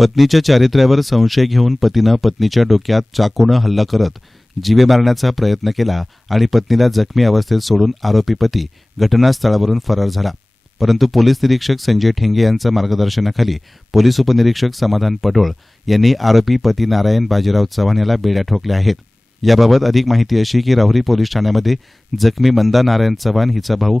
पत्नीच्या चारित्र्यावर संशय घेऊन पतीनं पत्नीच्या डोक्यात चाकूनं हल्ला करत जीवे मारण्याचा प्रयत्न केला आणि पत्नीला जखमी अवस्थेत सोडून आरोपी पती घटनास्थळावरून फरार झाला. परंतु पोलीस निरीक्षक संजय ठेंगे यांच्या मार्गदर्शनाखाली पोलीस उपनिरीक्षक समाधान पडोळ यांनी आरोपी पती नारायण बाजीराव चव्हाण याला बेड्या ठोकल्या आहेत. याबाबत अधिक माहिती अशी की राहुरी पोलीस ठाण्यामध्ये जखमी मंदा नारायण चव्हाण हिचा भाऊ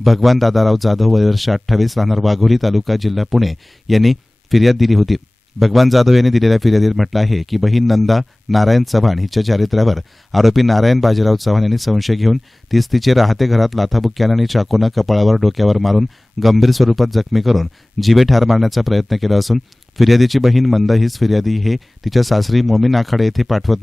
भगवान दादाराव जाधव वय वर्ष अठ्ठावीस राहणार वाघोली तालुका जिल्हा पुणे यांनी फिर्याद दिली होती. भगवान जाधव यांनी दिलेल्या फिर्यादीत म्हटलं आहे की बहीण नंदा नारायण चव्हाण हिच्या चारित्र्यावर आरोपी नारायण बाजीराव चव्हाण यांनी संशय घेऊन तीच तिचे राहते घरात लाथाबुक्क्यानं आणि चाकूनं कपाळावर डोक्यावर मारून गंभीर स्वरूपात जखमी करून जीवे ठार मारण्याचा प्रयत्न केला असून फिर्यादीची बहीण मंदा हीच फिर्यादी हे तिच्या सासरी मोमीन आखाडे येथे पाठवत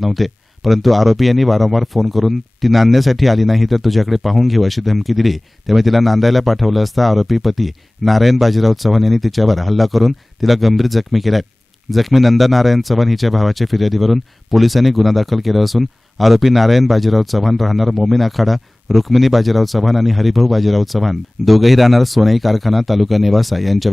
नव्हते. परंतु आरोपी यांनी वारंवार फोन करून ती नांदण्यासाठी आली नाही तर तुझ्याकडे पाहून घेऊ अशी धमकी दिली. त्यामुळे तिला नांदायला पाठवलं असता आरोपी पती नारायण बाजीराव चव्हाण यांनी तिच्यावर हल्ला करून तिला गंभीर जखमी केलाय जखमी नंदा नारायण चव्हाण हिच्या भावाच्या फिर्यादीवरून पोलिसांनी गुन्हा दाखल केला असून आरोपी नारायण बाजीराव चव्हाण राहणार मोमीन आखाडा रुक्मिणी बाजीराव चव्हाण आणि हरिभाऊ बाजीराव चव्हाण. दोघेही राहणार सोनाई कारखाना तालुका नेवासा यांच्या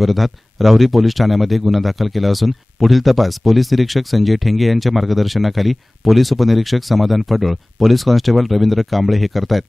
विरोधात राहुरी पोलीस ठाण्यामध्ये गुन्हा दाखल केला असून पुढील तपास पोलीस निरीक्षक संजय ठेंगे यांच्या मार्गदर्शनाखाली पोलीस उपनिरीक्षक समाधान फडोळ पोलीस कॉन्स्टेबल रवींद्र कांबळे हे करतायत.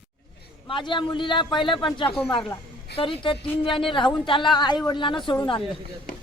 माझ्या मुलीला पहिलं पण चाकू मारला तरी ते तीन जणी राहून त्याला आई वडिलांना सोडून आणलं.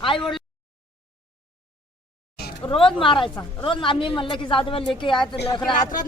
आई वडील रोज मारायचा. रोज आम्ही म्हणलं की जाऊ आहेत,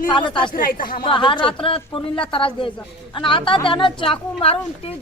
चालत असते. हा रात्र पोरीला त्रास द्यायचा. आणि आता त्यानं चाकू मारून ती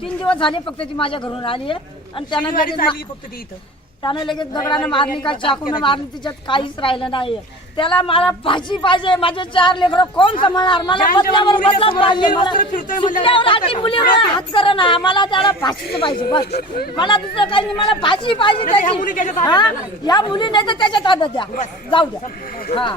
तीन दिवस झाले फक्त ती माझ्या घरून आली आहे. आणि त्यानं लगेच फक्त ती इथं. त्यानं लगेच दगडानं मारली का? चाकून मारली तिच्यात काहीच राहिलं नाहीये. त्याला मला फाशी पाहिजे माझे चार लेकरं कोण सांभाळणार? मला बदल्यावर बदला पाहिजे मला. सुटल्यावर आधी मुलीवर हात कर ना. मला त्याला फाशीच पाहिजे बस. मला दुसरं काही नाही मला फाशी पाहिजे त्याची? या मुली नाही तर त्याच्या द्या. जाऊ द्या. हा.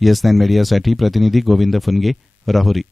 येस नाईन मीडियासाठी प्रतिनिधी गोविंद फुनगे राहुरी.